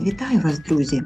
Вітаю вас, друзі!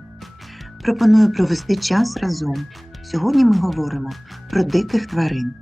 Пропоную провести час разом. Сьогодні ми говоримо про диких тварин.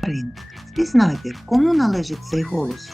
Тварин. Впізнайте, кому належить цей голос.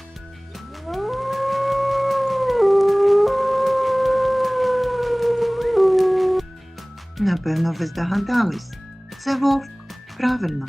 Напевно, ви здогадались. Це вовк. Правильно.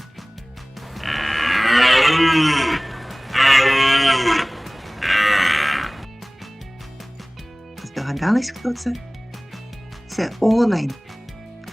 Здогадались, хто це? Це олень.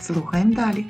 Слухаємо далі.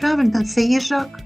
Правильно, це їжак.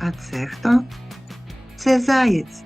А це хто? Це заєць.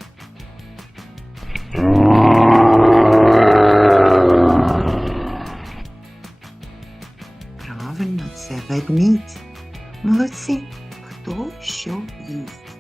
Молодці. Хто що їсть?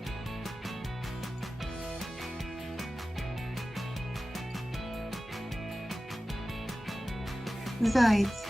Заєць.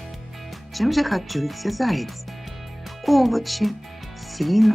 Чим же харчується заєць? Овочі, сіно,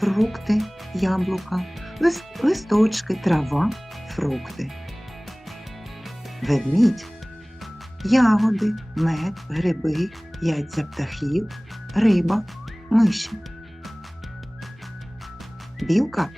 фрукти, яблука, лис- листочки, трава, фрукти. Ведмідь ягоди, мед, гриби, яйця птахів, риба, миші. Білка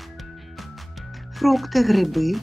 фрукти, гриби,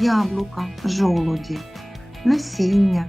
яблука, жолуді, насіння,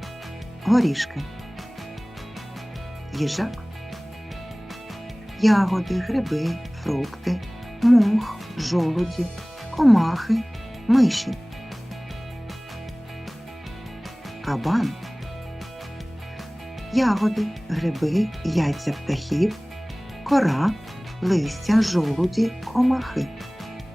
горішки. Їжак ягоди, гриби, фрукти, мох, жолуді, комахи, миші. Кабан ягоди, гриби, яйця птахів, кора, листя, жолуді, комахи.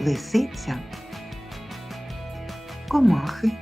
Лисиця, комахи,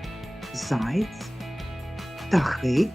заєць, птахи,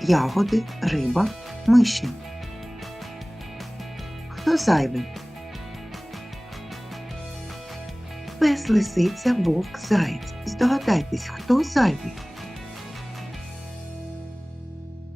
ягоди, риба, миші. Хто зайвий? Пес, лисиця, вовк, заєць. Здогадайтесь, хто зайвий?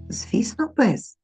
Звісно, пес,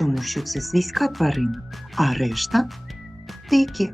тому що це свійська тварина, а решта дикі.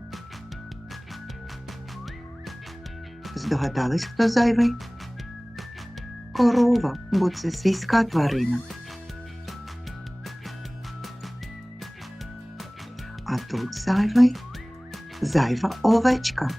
Здогадались, хто зайвий? Корова, бо це свійська тварина. А тут зайвий зайва овечка,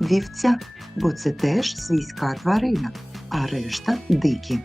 вівця, бо це теж свійська тварина, а решта дикі.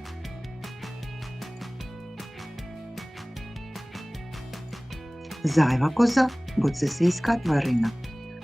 Зайва коза, бо це свійська тварина.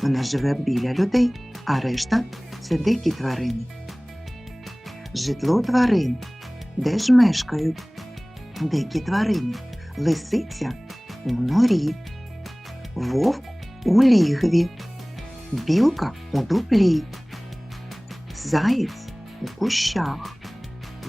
Вона живе біля людей, а решта це дикі тварини. Житло тварин. Де ж мешкають дикі тварини? Лисиця у норі, вовк у лігві, білка у дуплі, заєць у кущах,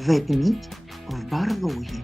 ведмідь в барлогі.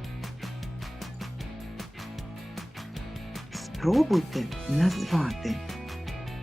Спробуйте назвати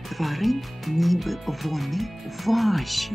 тварин, ніби вони ваші.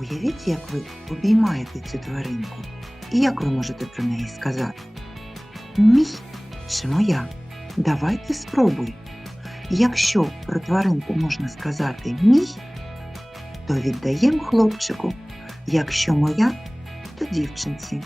Уявіть, як ви обіймаєте цю тваринку. І як ви можете про неї сказати? Мій чи моя? Давайте спробуй. Якщо про тваринку можна сказати мій, то віддаємо хлопчику. Якщо моя, то дівчинці.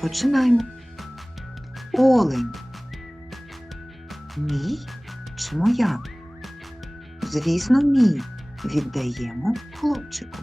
Починаємо. Олень. Мій чи моя? Звісно, мій. Віддаємо хлопчику.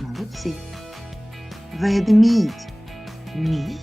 Молодці. Ведмідь. Мій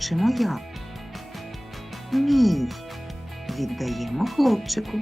чи моя? Мій. Віддаємо хлопчику.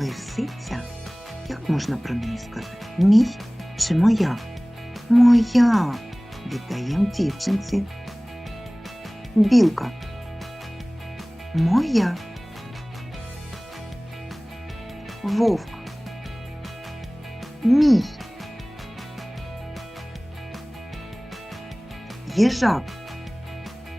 Лисиця. Як можна про неї сказати? Мій чи моя? Моя. Віддаємо дівчинці. Білка. Моя. Вовк. Мій. Їжак.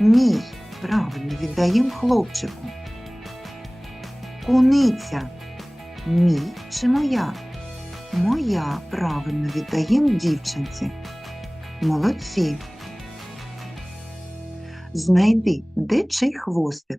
Мій. Правильно віддаємо хлопчику. Куниця. Мій чи моя? Моя. Правильно віддаємо дівчинці. Молодці. Знайди, де чий хвостик.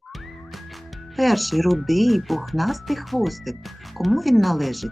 Перший рудий, пухнастий хвостик. Кому він належить?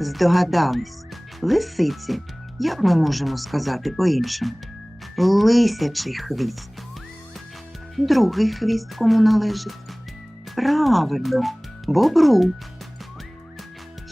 Здогадались. Лисиці. Як ми можемо сказати по-іншому? Лисячий хвіст. Другий хвіст кому належить? Правильно, бобру.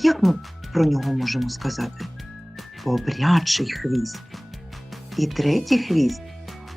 Як ми про нього можемо сказати? Бобрячий хвіст. І третій хвіст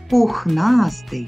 пухнастий.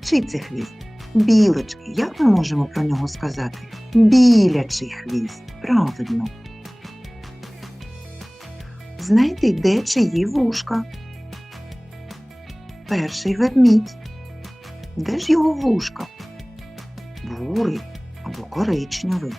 Чий це хвіст? Білочки. Як ми можемо про нього сказати? Білячий хвіст. Правильно. Знайди, де чиї вушка. Перший ведмідь. Де ж його вушка? Бурий або коричневий.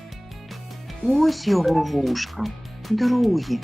Ось його вушка. Другі.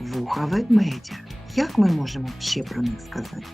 Вуха ведмедя. Як ми можемо ще про них сказати?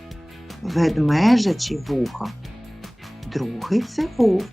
Ведмежачі вуха. Другий це вовк.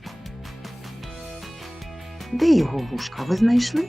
Де його вушка ви знайшли?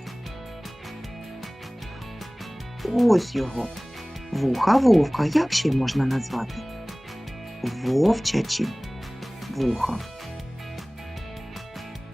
Ось його. Вуха вовка. Як ще можна назвати? Вовчачі вуха.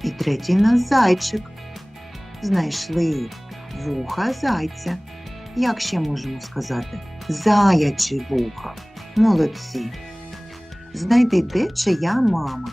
І третій нас зайчик. Знайшли вуха зайця. Як ще можемо сказати? Заячі вуха. Молодці. Знайди, де чия мама.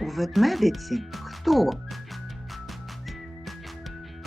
У ведмедиці хто?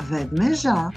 Ведмежа.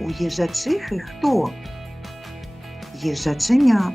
У їжачихи хто? Їжаченя.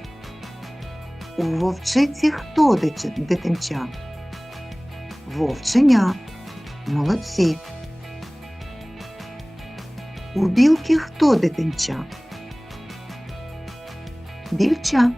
У вовчиці хто дитинча? Вовченя. Молодці. У білки хто дитинча? Більча.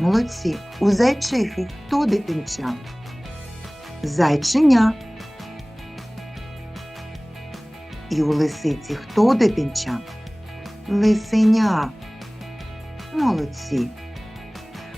Молодці. У зайчихи хто дитинча? Зайченя. І у лисиці хто дитинча? Лисеня. Молодці.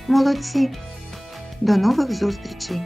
Молодці. До нових зустрічей.